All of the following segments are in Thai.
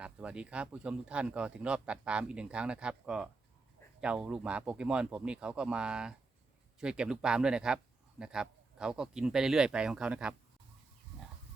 กับสวัสดีครับผู้ชมทุกท่านก็ถึงรอบตัดปาล์มอีกหนึ่งครั้งนะครับ ก็เจ้าลูกหมาโปเกมอน ผมนี่เขาก็มาช่วยเก็บลูกปาล์มด้วยนะครับนะครับเขาก็กินไปเรื่อยๆไปของเขานะครับ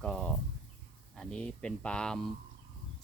ก็อันนี้เป็นปาล์ม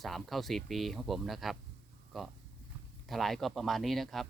สามเข้าสี่ปีของผมนะครับ ก็ทลายก็ประมาณนี้นะครับ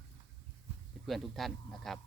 เพื่อนทุกท่านนะครับ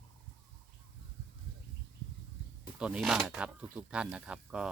ต้นนี้บ้างนะครับ ทุกๆท่านนะครับ ก็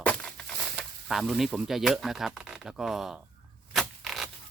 ปาล์มรุ่นนี้ผมจะเยอะนะครับ แล้วก็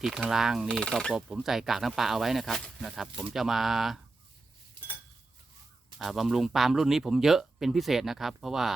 ที่ข้างล่างนี่ก็ผมใส่กากน้ำปลาเอาไว้นะครับนะครับ ผมจะมาบำรุงปาล์มรุ่นนี้ผมเยอะเป็นพิเศษนะครับ เพราะว่า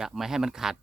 จะไม่ให้มันขาด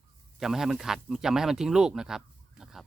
จะไม่ให้มันขาดจะไม่ให้มันทิ้งลูกนะครับนะครับ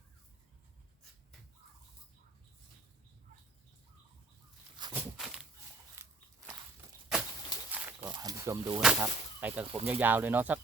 ก็ให้ผู้ชมดูนะครับ ไปกับผมยาวๆเลยเนาะสัก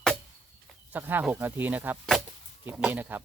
สักห้าหกนาทีนะครับ คลิปนี้นะครับ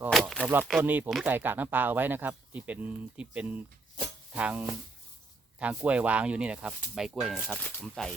ก็รอบๆต้นนี้ผมใส่กากน้ำปลาเอาไว้นะครับ ที่เป็นที่เป็นทางทางกล้วยวางอยู่นี่นะครับ ใบกล้วยนะครับ ผมใส่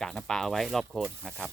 กากน้ำปลาเอาไว้รอบโคนนะครับ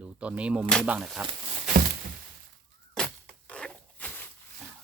ดูต้นนี้มุมนี้บ้างนะครับ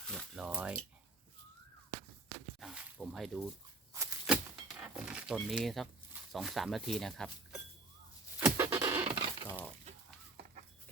เรียบร้อยอผมให้ดูต้นนี้สักสองสามนาทีนะครับ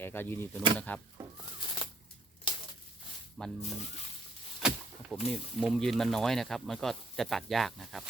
กก็ยืนอยู่ตรงนู้นนะครับ มันของผมนี่มุมยืนมันน้อยนะครับ มันก็จะตัดยากนะครับ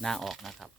หน้าออกนะครับ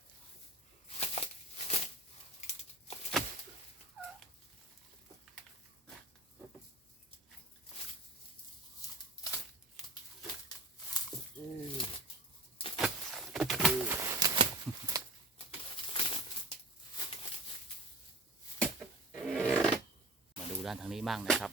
มาดูด้านทางนี้บ้างนะครับ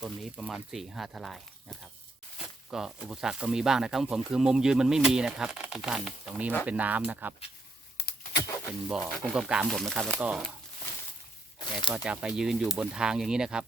ต้นนี้ประมาณสี่ห้าทลายนะครับ ก็อุปสรรคก็มีบ้างนะครับ ผมคือมุมยืนมันไม่มีนะครับทุกท่านตรงนี้มันเป็นน้ำนะครับ เป็นบ่อกงกำกามผมนะครับ แล้วก็แกก็จะไปยืนอยู่บนทางอย่างนี้นะครับ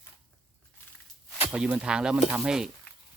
พอยืนบนทางแล้วมันทำให้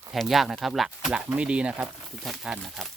แทงยากนะครับ หลักหลักไม่ดีนะครับ ทุกท่านนะครับ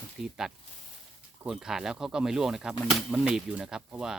บาง ทีตัดโคนขาดแล้วเขาก็ไม่ร่วงนะครับ มันมันหนีบอยู่นะครับ เพราะว่า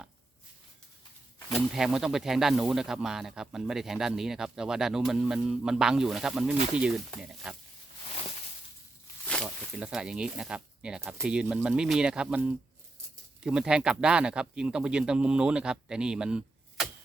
มุมแทงมันต้องไปแทงด้านนู้นนะครับ มานะครับ มันไม่ได้แทงด้านนี้นะครับ แต่ว่าด้านนู้นมันมันมันบังอยู่นะครับ มันไม่มีที่ยืนเนี่ยนะครับ ก็จะเป็นลักษณะอย่างนี้นะครับเนี่ยนะครับ ที่ยืนมันมันไม่มีนะครับ มันคือมันแทงกลับด้านนะครับจริงต้องไปยืนตรงมุมนู้นนะครับ แต่นี่มัน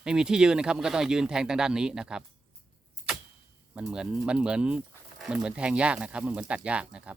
ไม่มีที่ยืนนะครับ มันก็ต้องยืนแทงทางด้านนี้นะครับ มันเหมือนมันเหมือนมันเหมือนแทงยากนะครับ มันเหมือนตัดยากนะครับ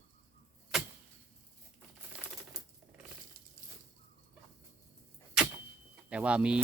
แต่ว่ามี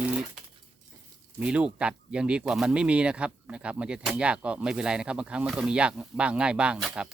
มีลูกตัดยังดีกว่ามันไม่มีนะครับนะครับ มันจะแทงยากก็ไม่เป็นไรนะครับบางครั้งมันก็มียากบ้างง่ายบ้างนะครับ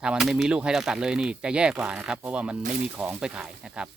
ถ้ามันไม่มีลูกให้เราตัดเลยนี่จะแย่กว่านะครับ เพราะว่ามันไม่มีของไปขายนะครับ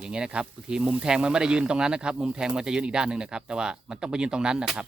อย่างเงี้ยนะครับบางทีมุมแทงมันไม่ได้ยืนตรงนั้นนะครับ มุมแทงมันจะยืนอีกด้านหนึ่งนะครับ แต่ว่ามันต้องไปยืนตรงนั้นนะครับ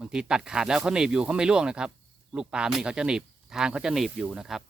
บางทีตัดขาดแล้วเขาหนีบอยู่เขาไม่ร่วงนะครับ ลูกปาล์มนี่เขาจะหนีบทางเขาจะหนีบอยู่นะครับ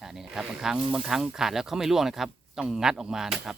อ่านี่นะครับบางครั้งบางครั้งขาดแล้วเขาไม่ร่วงนะครับ ต้องงัดออกมานะครับ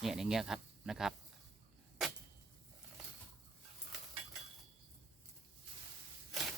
เนี่ยอย่างเงี้ยครับนะครับ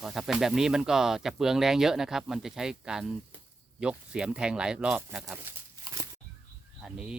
ก็ถ้าเป็นแบบนี้มันก็จะเปลืองแรงเยอะนะครับ มันจะใช้การยกเสียมแทงหลายรอบนะครับ อันนี้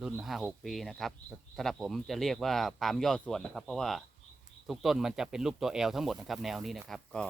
รุ่น 5-6 ปีนะครับสำหรับผมจะเรียกว่าปาล์มย่อส่วนนะครับ เพราะว่าทุกต้นมันจะเป็นรูปตัว L ทั้งหมดนะครับ แนวนี้นะครับ ก็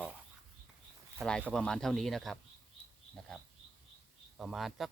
ทลายก็ประมาณเท่านี้นะครับ นะครับ ประมาณสัก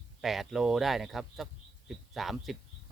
18โลได้นะครับสัก13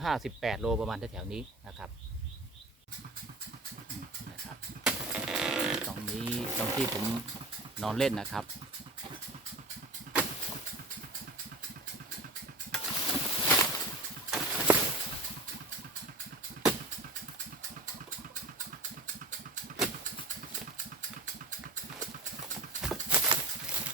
15 18โลประมาณแถวๆนี้นะครับนะครับ ตรงนี้ตรงที่ผมนอนเล่นนะครับ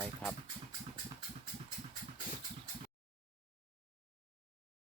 อยครับ